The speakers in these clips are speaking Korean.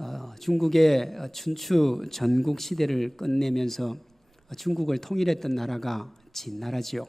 어, 중국의 춘추 전국 시대를 끝내면서 중국을 통일했던 나라가 진나라지요.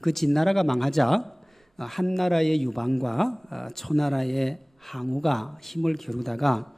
그 진나라가 망하자 한나라의 유방과 초나라의 항우가 힘을 겨루다가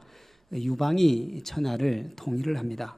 유방이 천하를 통일을 합니다.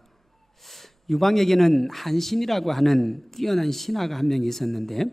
유방에게는 한신이라고 하는 뛰어난 신하가 한 명 있었는데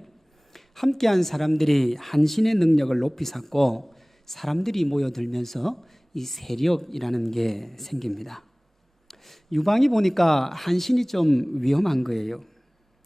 함께한 사람들이 한신의 능력을 높이 샀고 사람들이 모여들면서 이 세력이라는 게 생깁니다. 유방이 보니까 한신이 좀 위험한 거예요.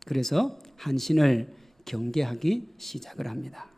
그래서 한신을 경계하기 시작을 합니다.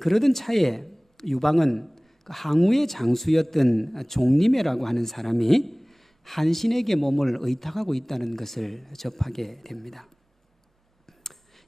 그러던 차에 유방은 그 항우의 장수였던 종림회라고 하는 사람이 한신에게 몸을 의탁하고 있다는 것을 접하게 됩니다.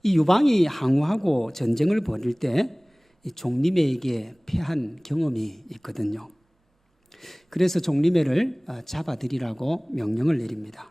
이 유방이 항우하고 전쟁을 벌일 때 종림회에게 패한 경험이 있거든요. 그래서 종림회를 아, 잡아들이라고 명령을 내립니다.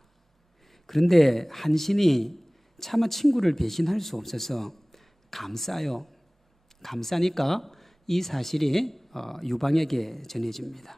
그런데 한신이 차마 친구를 배신할 수 없어서 감싸요. 감싸니까 이 사실이 어, 유방에게 전해집니다.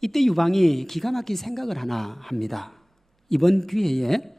이때 유방이 기가 막힌 생각을 하나 합니다. 이번 기회에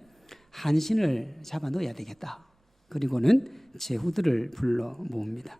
한신을 잡아 넣어야 되겠다. 그리고는 제후들을 불러 모읍니다.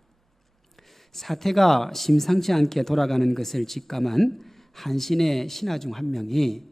사태가 심상치 않게 돌아가는 것을 직감한 한신의 신하 중 한 명이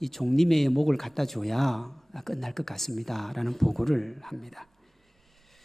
이 종림의 목을 갖다 줘야 끝날 것 같습니다. 라는 보고를 합니다.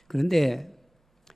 그런데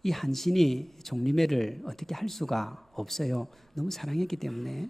이 한신이 종림회를 어떻게 할 수가 없어요. 너무 사랑했기 때문에.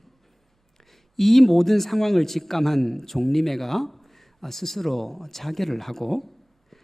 이 모든 상황을 직감한 종림회가 스스로 자결을 하고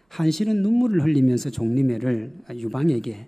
한신은 눈물을 흘리면서 종림회를 유방에게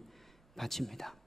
바칩니다.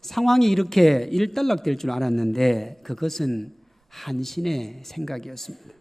상황이 이렇게 일단락될 줄 알았는데 그것은 한신의 생각이었습니다.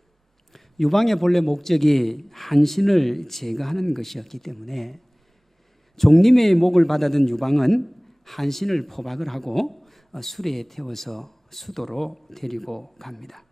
유방의 본래 목적이 한신을 제거하는 것이었기 때문에 종림의 목을 받아든 유방은 한신을 포박을 하고 수레에 태워서 수도로 데리고 갑니다.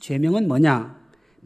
죄명은 뭐냐?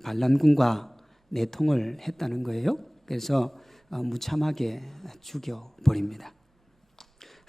반란군과 내통을 했다는 거예요. 그래서 무참하게 죽여버립니다.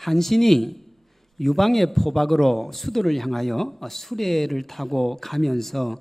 한신이 유방의 포박으로 수도를 향하여 수레를 타고 가면서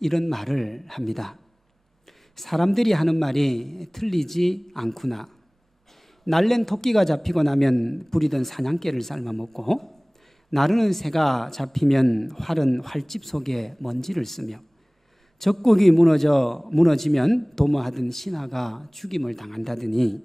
이런 말을 합니다. 사람들이 하는 말이 틀리지 않구나. 날랜 토끼가 잡히고 나면 부리던 사냥개를 삶아 먹고 나르는 새가 잡히면 활은 활집 속에 먼지를 쓰며 적국이 무너져 무너지면 도모하던 신하가 죽임을 당한다더니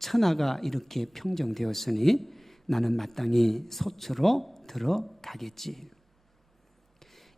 천하가 이렇게 평정되었으니 나는 마땅히 소처로 들어가겠지.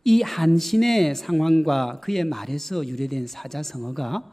이 한신의 상황과 그의 말에서 유래된 사자성어가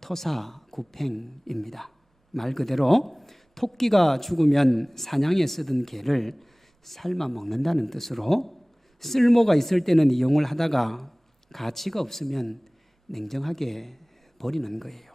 토사구팽입니다. 말 그대로 토끼가 죽으면 사냥에 쓰던 개를 삶아 먹는다는 뜻으로 쓸모가 있을 때는 이용을 하다가 가치가 없으면 냉정하게 버리는 거예요.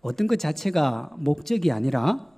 어떤 것 자체가 목적이 아니라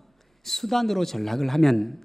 수단으로 전락을 하면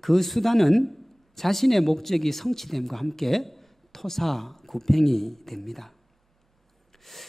그 수단은 자신의 목적이 성취됨과 함께 토사 구팽이 됩니다.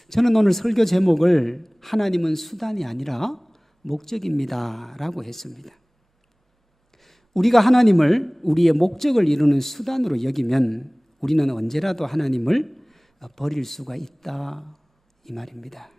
저는 오늘 설교 제목을 하나님은 수단이 아니라 목적입니다 라고 했습니다. 우리가 하나님을 우리의 목적을 이루는 수단으로 여기면 우리는 언제라도 하나님을 버릴 수가 있다 이 말입니다.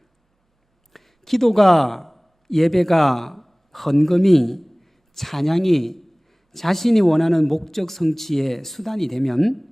기도가 예배가 헌금이 찬양이 자신이 원하는 목적 성취의 수단이 되면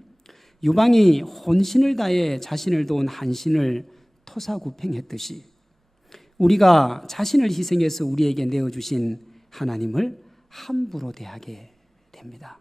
유방이 혼신을 다해 자신을 도운 한신을 토사구팽했듯이 우리가 자신을 희생해서 우리에게 내어주신 하나님을 함부로 대하게 됩니다.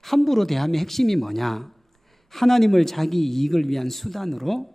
함부로 대함의 핵심이 뭐냐? 하나님을 자기 이익을 위한 수단으로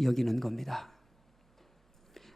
여기는 겁니다.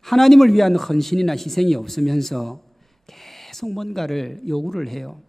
하나님을 위한 헌신이나 희생이 없으면서 계속 뭔가를 요구를 해요.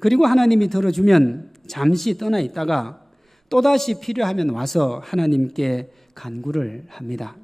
그리고 하나님이 들어주면 잠시 떠나 있다가 또다시 필요하면 와서 하나님께 간구를 합니다.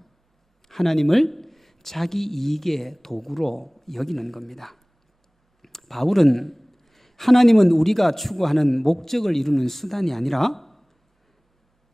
하나님을 자기 이익의 도구로 여기는 겁니다. 바울은 하나님은 우리가 추구하는 목적을 이루는 수단이 아니라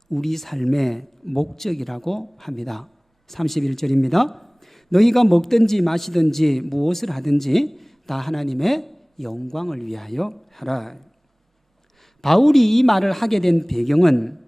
우리 삶의 목적이라고 합니다. 31절입니다. 너희가 먹든지 마시든지 무엇을 하든지 다 하나님의 영광을 위하여 하라. 바울이 이 말을 하게 된 배경은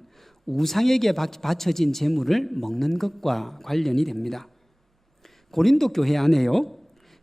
우상에게 바쳐진 재물을 먹는 것과 관련이 됩니다. 고린도 교회 안에요.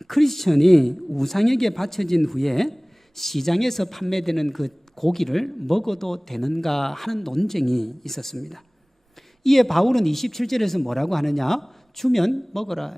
크리스천이 우상에게 바쳐진 후에 시장에서 판매되는 그 고기를 먹어도 되는가 하는 논쟁이 있었습니다. 이에 바울은 27절에서 뭐라고 하느냐? 주면 먹어라.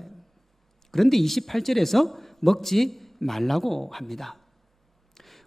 그런데 28절에서 먹지 말라고 합니다.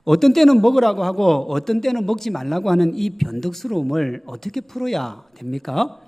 어떤 때는 먹으라고 하고 어떤 때는 먹지 말라고 하는 이 변덕스러움을 어떻게 풀어야 됩니까?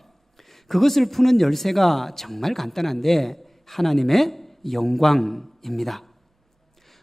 그것을 푸는 열쇠가 정말 간단한데 하나님의 영광입니다.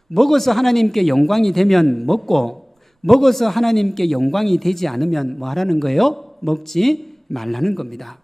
먹어서 하나님께 영광이 되면 먹고 먹어서 하나님께 영광이 되지 않으면 뭐 하라는 거예요? 먹지 말라는 겁니다.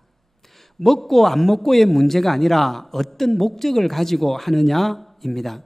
먹고 안 먹고의 문제가 아니라 어떤 목적을 가지고 하느냐입니다.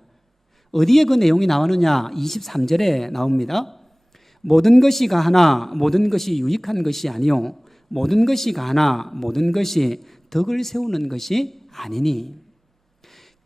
어디에 그 내용이 나오느냐? 23절에 나옵니다. 모든 것이 가하나 모든 것이 유익한 것이 아니요 모든 것이 가하나 모든 것이 덕을 세우는 것이 아니니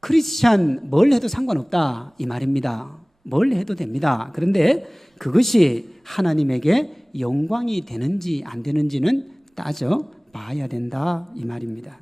크리스찬 뭘 해도 상관없다 이 말입니다. 뭘 해도 됩니다. 그런데 그것이 하나님에게 영광이 되는지 안 되는지는 따져 봐야 된다 이 말입니다.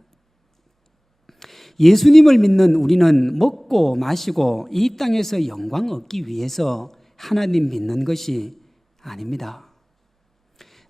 예수님을 믿는 우리는 먹고 마시고 이 땅에서 영광 얻기 위해서 하나님 믿는 것이 아닙니다.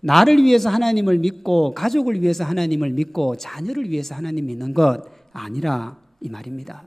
나를 위해서 하나님을 믿고 가족을 위해서 하나님을 믿고 자녀를 위해서 하나님 믿는 것 아니라 이 말입니다.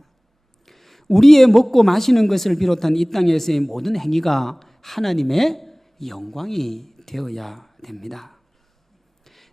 우리의 먹고 마시는 것을 비롯한 이 땅에서의 모든 행위가 하나님의 영광이 되어야 됩니다.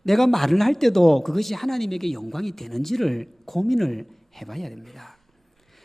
내가 말을 할 때도 그것이 하나님에게 영광이 되는지를 고민을 해봐야 됩니다.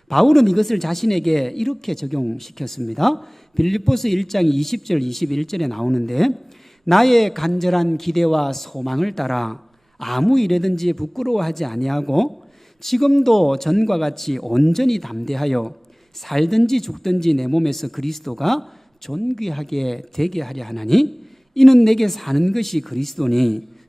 바울은 이것을 자신에게 이렇게 적용시켰습니다. 빌립보스 1장 20절 21절에 나오는데 나의 간절한 기대와 소망을 따라 아무 일에든지 부끄러워하지 아니하고 지금도 전과 같이 온전히 담대하여 살든지 죽든지 내 몸에서 그리스도가 존귀하게 되게 하려 하나니 이는 내게 사는 것이 그리스도니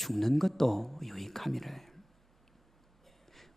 죽는 것도 유익함이라.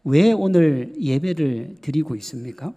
왜 오늘 예배를 드리고 있습니까?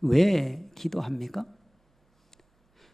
왜 기도합니까?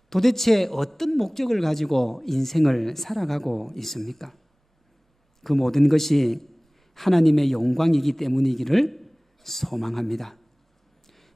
도대체 어떤 목적을 가지고 인생을 살아가고 있습니까? 그 모든 것이 하나님의 영광이기 때문이기를 소망합니다.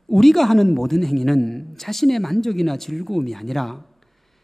우리가 하는 모든 행위는 자신의 만족이나 즐거움이 아니라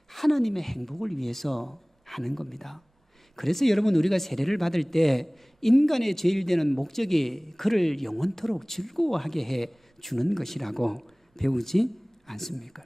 하나님의 행복을 위해서 하는 겁니다. 그래서 여러분 우리가 세례를 받을 때 인간의 제일 되는 목적이 그를 영원토록 즐거워하게 해 주는 것이라고 배우지 않습니까?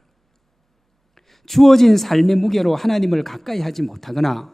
주어진 삶의 무게로 하나님을 가까이 하지 못하거나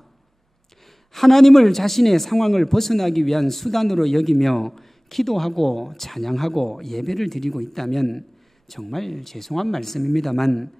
하나님을 자신의 상황을 벗어나기 위한 수단으로 여기며 기도하고 찬양하고 예배를 드리고 있다면 정말 죄송한 말씀입니다만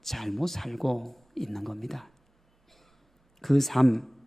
잘못 살고 있는 겁니다. 그 삶,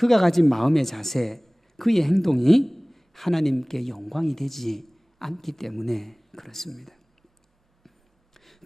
그가 가진 마음의 자세, 그의 행동이 하나님께 영광이 되지 않기 때문에 그렇습니다.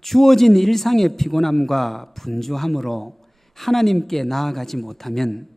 주어진 일상의 피곤함과 분주함으로 하나님께 나아가지 못하면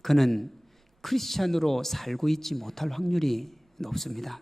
그는 크리스찬으로 살고 있지 못할 확률이 높습니다.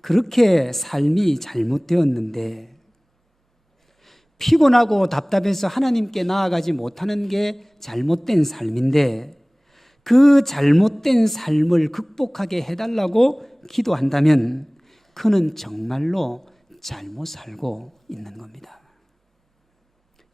그렇게 삶이 잘못되었는데 피곤하고 답답해서 하나님께 나아가지 못하는 게 잘못된 삶인데 그 잘못된 삶을 극복하게 해달라고 기도한다면 그는 정말로 잘못 살고 있는 겁니다.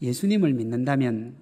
예수님을 믿는다면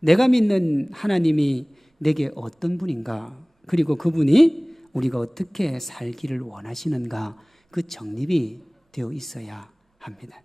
내가 믿는 하나님이 내게 어떤 분인가, 그리고 그분이 우리가 어떻게 살기를 원하시는가, 그 정립이 되어 있어야 합니다.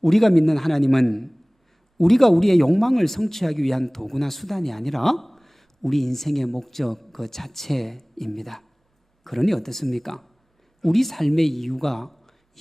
우리가 믿는 하나님은 우리가 우리의 욕망을 성취하기 위한 도구나 수단이 아니라 우리 인생의 목적 그 자체입니다. 그러니 어떻습니까? 우리 삶의 이유가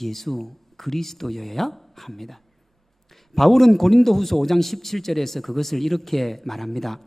예수 그리스도여야 합니다. 바울은 고린도 후서 5장 17절에서 그것을 이렇게 말합니다.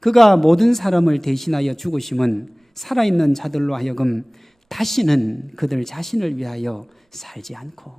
그가 모든 사람을 대신하여 죽으심은 살아있는 자들로 하여금 다시는 그들 자신을 위하여 살지 않고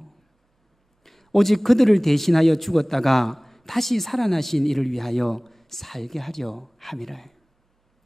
오직 그들을 대신하여 죽었다가 다시 살아나신 이를 위하여 살게 하려 함이라.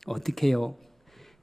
어떻게요?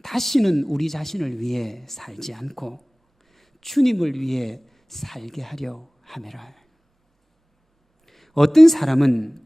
다시는 우리 자신을 위해 살지 않고 주님을 위해 살게 하려 함이라. 어떤 사람은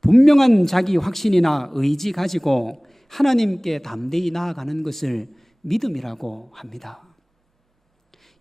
분명한 자기 확신이나 의지 가지고 하나님께 담대히 나아가는 것을 믿음이라고 합니다.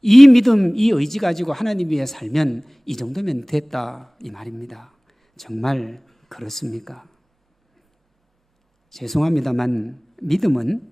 이 믿음, 이 의지 가지고 하나님 위해 살면 이 정도면 됐다 이 말입니다. 정말 그렇습니까? 죄송합니다만 믿음은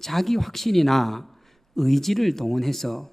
자기 확신이나 의지를 동원해서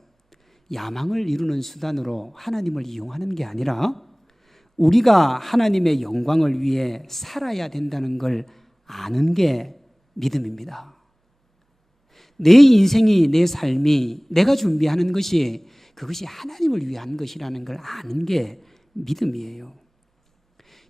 야망을 이루는 수단으로 하나님을 이용하는 게 아니라 우리가 하나님의 영광을 위해 살아야 된다는 걸 아는 게 믿음입니다. 내 인생이, 내 삶이 내가 준비하는 것이 그것이 하나님을 위한 것이라는 걸 아는 게 믿음이에요.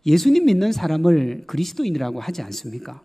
예수님 믿는 사람을 그리스도인이라고 하지 않습니까?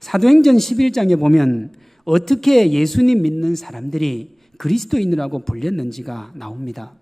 사도행전 11장에 보면 어떻게 예수님 믿는 사람들이 그리스도인이라고 불렸는지가 나옵니다.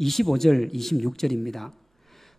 25절, 26절입니다.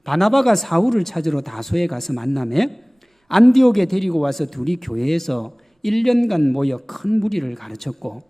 바나바가 사울을 찾으러 다소에 가서 만남에 안디옥에 데리고 와서 둘이 교회에서 1년간 모여 큰 무리를 가르쳤고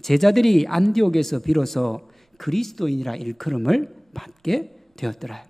제자들이 안디옥에서 비로소 그리스도인이라 일컬음을 받게 되었더라.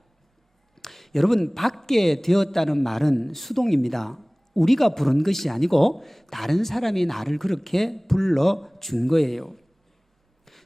여러분, 받게 되었다는 말은 수동입니다. 우리가 부른 것이 아니고 다른 사람이 나를 그렇게 불러준 거예요.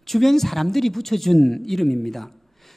주변 사람들이 붙여준 이름입니다.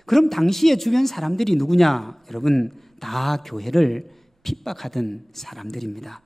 그럼 당시에 주변 사람들이 누구냐? 여러분, 다 교회를 핍박하던 사람들입니다.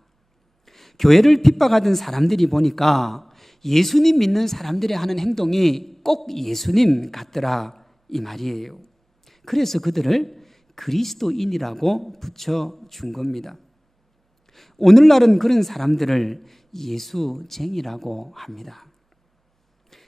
교회를 핍박하던 사람들이 보니까 예수님 믿는 사람들이 하는 행동이 꼭 예수님 같더라 이 말이에요. 그래서 그들을 그리스도인이라고 붙여준 겁니다. 오늘날은 그런 사람들을 예수쟁이라고 합니다.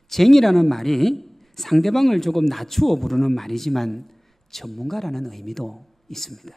쟁이라는 말이 상대방을 조금 낮추어 부르는 말이지만 전문가라는 의미도 있습니다.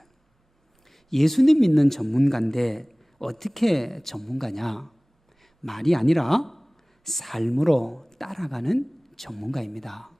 예수님 믿는 전문가인데 어떻게 전문가냐? 말이 아니라 삶으로 따라가는 전문가입니다.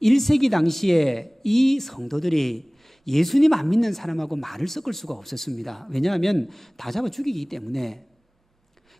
1세기 당시에 이 성도들이 예수님 안 믿는 사람하고 말을 섞을 수가 없었습니다. 왜냐하면 다 잡아 죽이기 때문에.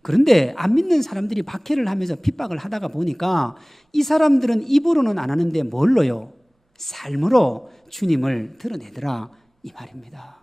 그런데 안 믿는 사람들이 박해를 하면서 핍박을 하다가 보니까 이 사람들은 입으로는 안 하는데 뭘로요? 삶으로 주님을 드러내더라. 이 말입니다.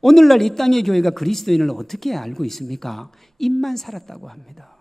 오늘날 이 땅의 교회가 그리스도인을 어떻게 알고 있습니까? 입만 살았다고 합니다.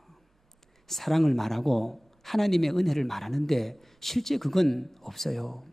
사랑을 말하고 하나님의 은혜를 말하는데 실제 그건 없어요.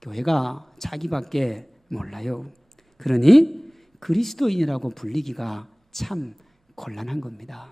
교회가 자기밖에 몰라요. 그러니 그리스도인이라고 불리기가 참 곤란한 겁니다.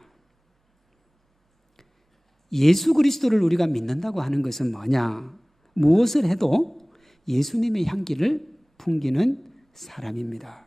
예수 그리스도를 우리가 믿는다고 하는 것은 뭐냐? 무엇을 해도 예수님의 향기를 풍기는 사람입니다.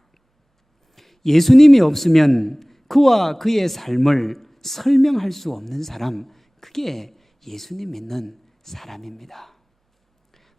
예수님이 없으면 그와 그의 삶을 설명할 수 없는 사람, 그게 예수님 믿는 사람입니다.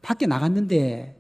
밖에 나갔는데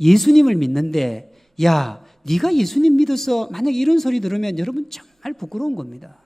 예수님을 믿는데 야, 네가 예수님 믿어서 만약 이런 소리 들으면 여러분 정말 부끄러운 겁니다.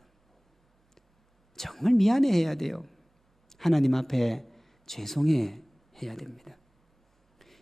정말 미안해 해야 돼요. 하나님 앞에 죄송해 해야 됩니다.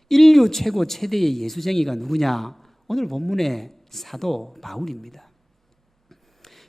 인류 최고 최대의 예수쟁이가 누구냐? 오늘 본문의 사도 바울입니다.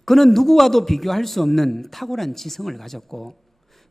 그는 누구와도 비교할 수 없는 탁월한 지성을 가졌고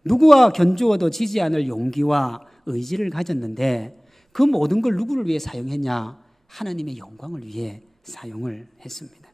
누구와 견주어도 지지 않을 용기와 의지를 가졌는데 그 모든 걸 누구를 위해 사용했냐? 하나님의 영광을 위해 사용을 했습니다.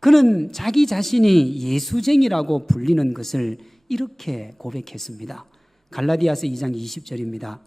그는 자기 자신이 예수쟁이라고 불리는 것을 이렇게 고백했습니다. 갈라디아서 2장 20절입니다.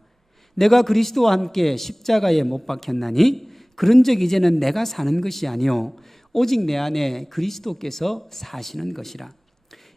내가 그리스도와 함께 십자가에 못 박혔나니 그런적 이제는 내가 사는 것이 아니요 오직 내 안에 그리스도께서 사시는 것이라.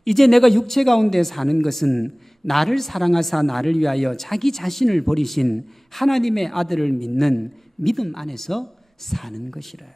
이제 내가 육체 가운데 사는 것은 나를 사랑하사 나를 위하여 자기 자신을 버리신 하나님의 아들을 믿는 믿음 안에서 사는 것이라.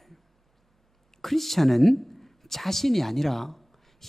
크리스찬은 자신이 아니라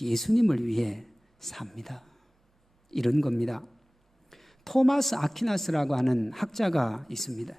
예수님을 위해 삽니다. 이런 겁니다. 토마스 아퀴나스라고 하는 학자가 있습니다.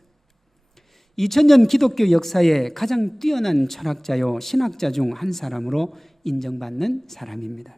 2000년 기독교 역사에 가장 뛰어난 철학자요 신학자 중 한 사람으로 인정받는 사람입니다.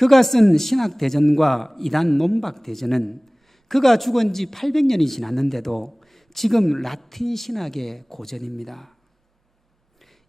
그가 쓴 신학 대전과 이단 논박 대전은 그가 죽은 지 800년이 지났는데도 지금 라틴 신학의 고전입니다.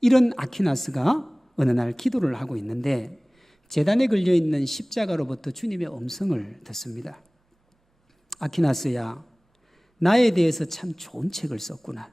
이런 아퀴나스가 어느 날 기도를 하고 있는데 재단에 걸려 있는 십자가로부터 주님의 음성을 듣습니다. 아퀴나스야, 나에 대해서 참 좋은 책을 썼구나.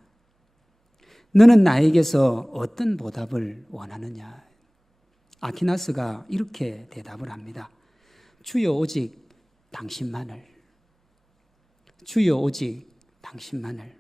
너는 나에게서 어떤 보답을 원하느냐? 아키나스가 이렇게 대답을 합니다. 주여 오직 당신만을. 주여 오직 당신만을.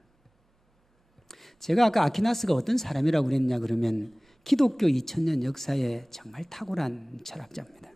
제가 아까 아키나스가 어떤 사람이라고 그랬냐 그러면 기독교 2000년 역사에 정말 탁월한 철학자입니다.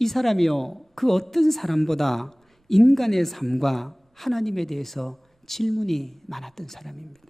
이 사람이요, 그 어떤 사람보다 인간의 삶과 하나님에 대해서 질문이 많았던 사람입니다.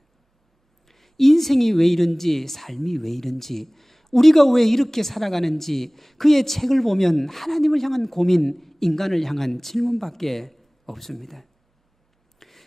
인생이 왜 이런지, 삶이 왜 이런지, 우리가 왜 이렇게 살아가는지 그의 책을 보면 하나님을 향한 고민, 인간을 향한 질문밖에 없습니다.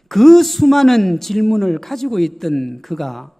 그 수많은 질문을 가지고 있던 그가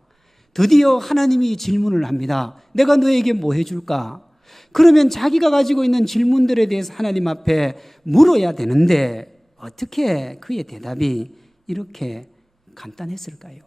드디어 하나님이 질문을 합니다. 내가 너에게 뭐 해줄까? 그러면 자기가 가지고 있는 질문들에 대해서 하나님 앞에 물어야 되는데 어떻게 그의 대답이 이렇게 간단했을까요?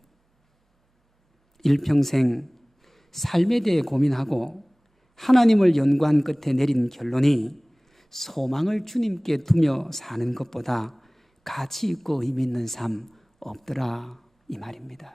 일평생 삶에 대해 고민하고 하나님을 연구한 끝에 내린 결론이 소망을 주님께 두며 사는 것보다 가치 있고 의미 있는 삶 없더라 이 말입니다.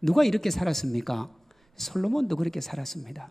누가 이렇게 살았습니까? 솔로몬도 그렇게 살았습니다.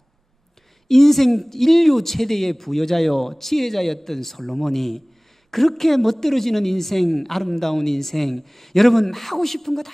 인생 인류 최대의 부여자요 지혜자였던 솔로몬이 그렇게 멋들어지는 인생, 아름다운 인생, 여러분 하고 싶은 거 다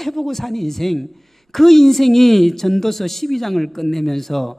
해보고 산 인생, 그 인생이 전도서 12장을 끝내면서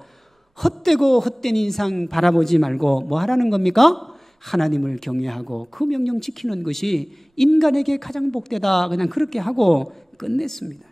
헛되고 헛된 인상 바라보지 말고 뭐 하라는 겁니까? 하나님을 경외하고 그 명령 지키는 것이 인간에게 가장 복되다. 그냥 그렇게 하고 끝냈습니다.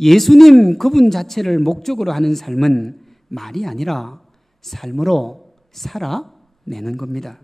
예수님 그분 자체를 목적으로 하는 삶은 말이 아니라 삶으로 살아내는 겁니다.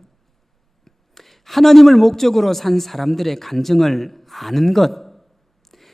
하나님을 목적으로 산 사람들의 간증을 아는 것,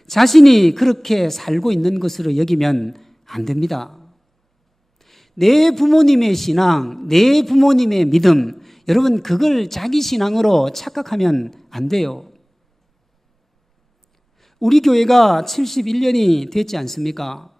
자신이 그렇게 살고 있는 것으로 여기면 안 됩니다. 내 부모님의 신앙, 내 부모님의 믿음, 여러분, 그걸 자기 신앙으로 착각하면 안 돼요. 우리 교회가 71년이 됐지 않습니까?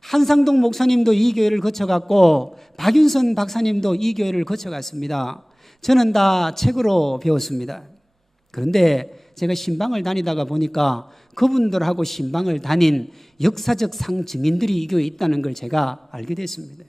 한상동 목사님도 이 교회를 거쳐갔고, 박윤선 박사님도 이 교회를 거쳐갔습니다. 저는 다 책으로 배웠습니다. 그런데 제가 신방을 다니다가 보니까 그분들하고 신방을 다닌 역사적 상 증인들이 이 교회에 있다는 걸 제가 알게 됐습니다.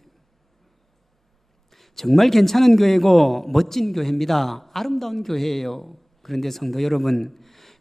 정말 괜찮은 교회고 멋진 교회입니다. 아름다운 교회예요. 그런데 성도 여러분,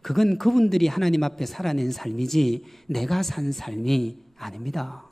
그건 그분들이 하나님 앞에 살아낸 삶이지 내가 산 삶이 아닙니다.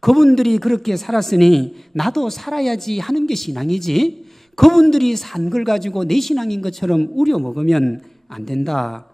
그분들이 그렇게 살았으니 나도 살아야지 하는 게 신앙이지 그분들이 산 걸 가지고 내 신앙인 것처럼 우려 먹으면 안 된다.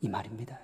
이 말입니다.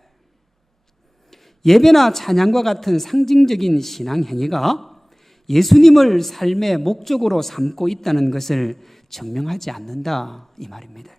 예배나 찬양과 같은 상징적인 신앙 행위가 예수님을 삶의 목적으로 삼고 있다는 것을 증명하지 않는다. 이 말입니다.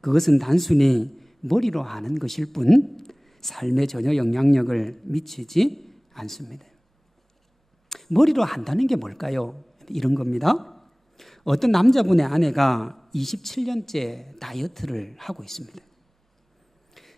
그것은 단순히 머리로 하는 것일 뿐 삶에 전혀 영향력을 미치지 않습니다. 머리로 한다는 게 뭘까요? 이런 겁니다. 어떤 남자분의 아내가 27년째 다이어트를 하고 있습니다.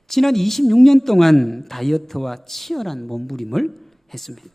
지난 26년 동안 다이어트와 치열한 몸부림을 했습니다.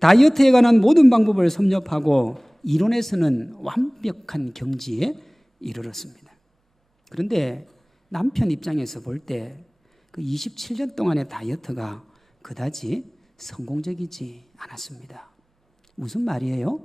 다이어트에 관한 모든 방법을 섭렵하고 이론에서는 완벽한 경지에 이르렀습니다. 그런데 남편 입장에서 볼 때 그 27년 동안의 다이어트가 그다지 성공적이지 않았습니다. 무슨 말이에요?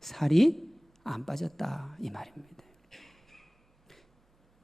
살이 안 빠졌다 이 말입니다.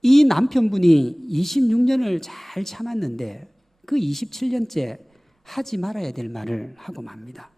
이 남편분이 26년을 잘 참았는데 그 27년째 하지 말아야 될 말을 하고 맙니다.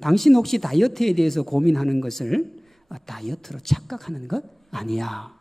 당신 혹시 다이어트에 대해서 고민하는 것을 다이어트로 착각하는 것 아니야.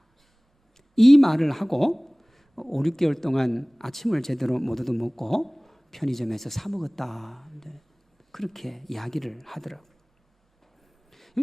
이 말을 하고 5, 6개월 동안 아침을 제대로 못 얻어 먹고 편의점에서 사 먹었다. 그렇게 이야기를 하더라고요.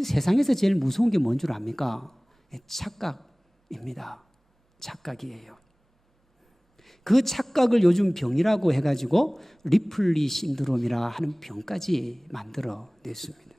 세상에서 제일 무서운 게 뭔 줄 압니까? 예, 착각입니다. 착각이에요. 그 착각을 요즘 병이라고 해가지고 리플리 신드롬이라 하는 병까지 만들어 냈습니다.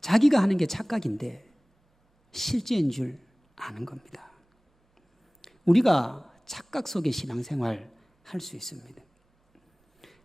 자기가 하는 게 착각인데 실제인 줄 아는 겁니다. 우리가 착각 속의 신앙생활 할 수 있습니다.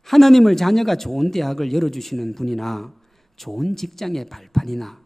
하나님을 자녀가 좋은 대학을 열어주시는 분이나 좋은 직장의 발판이나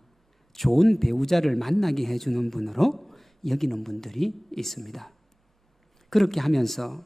좋은 배우자를 만나게 해주는 분으로 여기는 분들이 있습니다. 그렇게 하면서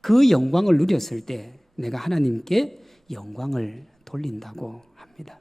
그 영광을 누렸을 때 내가 하나님께 영광을 돌린다고 합니다.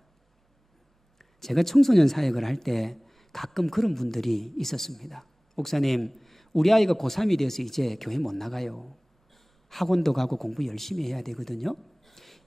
제가 청소년 사역을 할 때 가끔 그런 분들이 있었습니다. 목사님, 우리 아이가 고3이 되어서 이제 교회 못 나가요. 학원도 가고 공부 열심히 해야 되거든요.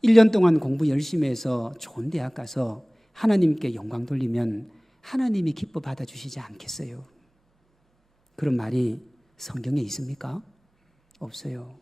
1년 동안 공부 열심히 해서 좋은 대학 가서 하나님께 영광 돌리면 하나님이 기뻐 받아주시지 않겠어요? 그런 말이 성경에 있습니까? 없어요.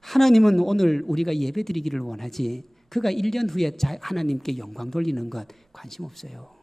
하나님은 오늘 우리가 예배 드리기를 원하지 그가 1년 후에 하나님께 영광 돌리는 것 관심 없어요.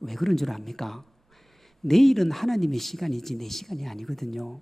왜 그런 줄 압니까? 내일은 하나님의 시간이지 내 시간이 아니거든요.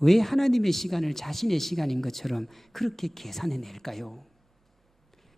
왜 하나님의 시간을 자신의 시간인 것처럼 그렇게 계산해 낼까요?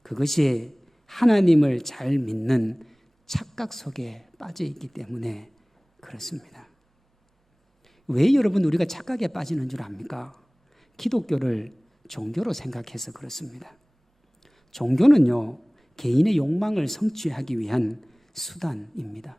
그것이 하나님을 잘 믿는 착각 속에 빠져 있기 때문에 그렇습니다. 왜 여러분 우리가 착각에 빠지는 줄 압니까? 기독교를 종교로 생각해서 그렇습니다. 종교는요, 개인의 욕망을 성취하기 위한 수단입니다.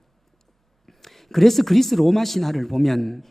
그래서 그리스 로마 신화를 보면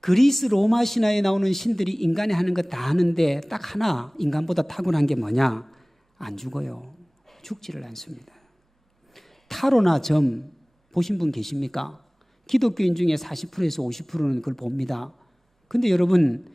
그리스 로마 신화에 나오는 신들이 인간이 하는 것 다 하는데 딱 하나 인간보다 탁월한 게 뭐냐? 안 죽어요. 죽지를 않습니다. 타로나 점 보신 분 계십니까? 기독교인 중에 40%에서 50%는 그걸 봅니다. 근데 여러분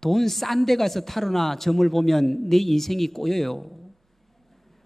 돈 싼 데 가서 타로나 점을 보면 내 인생이 꼬여요.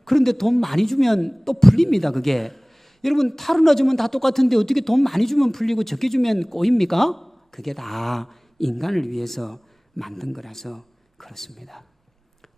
그런데 돈 많이 주면 또 풀립니다, 그게. 여러분 타로나 점은 다 똑같은데 어떻게 돈 많이 주면 풀리고 적게 주면 꼬입니까? 그게 다 인간을 위해서 만든 거라서 그렇습니다.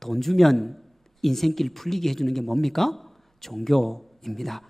돈 주면 인생길 풀리게 해주는 게 뭡니까? 종교입니다.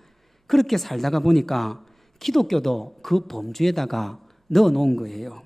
그렇게 살다가 보니까 기독교도 그 범주에다가 넣어 놓은 거예요.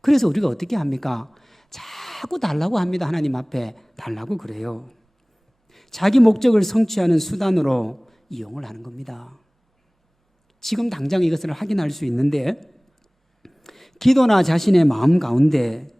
그래서 우리가 어떻게 합니까? 자꾸 달라고 합니다. 하나님 앞에 달라고 그래요. 자기 목적을 성취하는 수단으로 이용을 하는 겁니다. 지금 당장 이것을 확인할 수 있는데 기도나 자신의 마음 가운데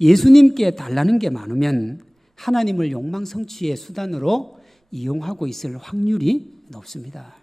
예수님께 달라는 게 많으면 하나님을 욕망 성취의 수단으로 이용하고 있을 확률이 높습니다.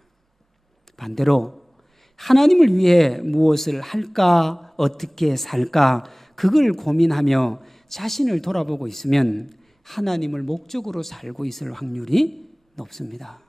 반대로 하나님을 위해 무엇을 할까, 어떻게 살까, 그걸 고민하며 자신을 돌아보고 있으면 하나님을 목적으로 살고 있을 확률이 높습니다.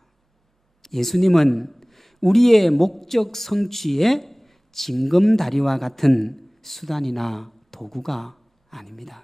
예수님은 우리의 목적 성취의 징검다리와 같은 수단이나 도구가 아닙니다.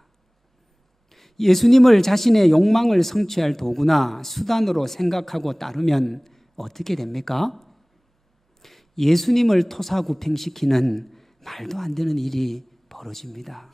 예수님을 자신의 욕망을 성취할 도구나 수단으로 생각하고 따르면 어떻게 됩니까? 예수님을 토사구팽시키는 말도 안 되는 일이 벌어집니다.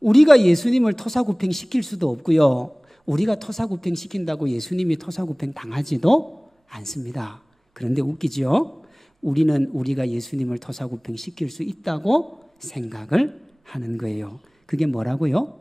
우리가 예수님을 토사구팽 시킬 수도 없고요. 우리가 토사구팽 시킨다고 예수님이 토사구팽 당하지도 않습니다. 그런데 웃기죠? 우리는 우리가 예수님을 토사구팽 시킬 수 있다고 생각을 하는 거예요. 그게 뭐라고요?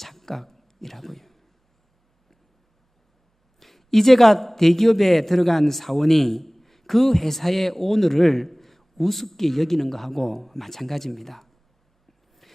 착각이라고요. 이제가 대기업에 들어간 사원이 그 회사의 오늘을 우습게 여기는 것하고 마찬가지입니다.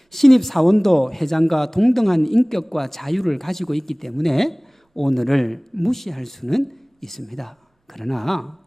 신입 사원도 회장과 동등한 인격과 자유를 가지고 있기 때문에 오늘을 무시할 수는 있습니다. 그러나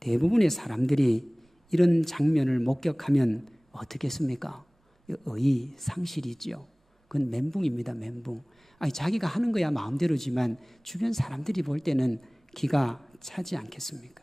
대부분의 사람들이 이런 장면을 목격하면 어떻겠습니까? 의 상실이죠. 그건 멘붕입니다, 멘붕. 아니, 자기가 하는 거야 마음대로지만 주변 사람들이 볼 때는 기가 차지 않겠습니까?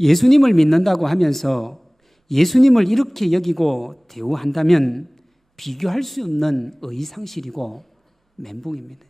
예수님을 믿는다고 하면서 예수님을 이렇게 여기고 대우한다면 비교할 수 없는 의상실이고 멘붕입니다.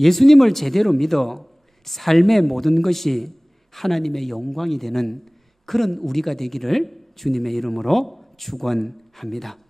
예수님을 제대로 믿어 삶의 모든 것이 하나님의 영광이 되는 그런 우리가 되기를 주님의 이름으로 축원합니다.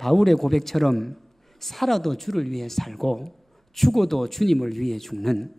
바울의 고백처럼 살아도 주를 위해 살고 죽어도 주님을 위해 죽는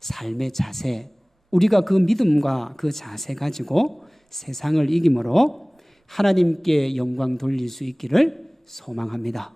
삶의 자세 우리가 그 믿음과 그 자세 가지고 세상을 이김으로 하나님께 영광 돌릴 수 있기를 소망합니다.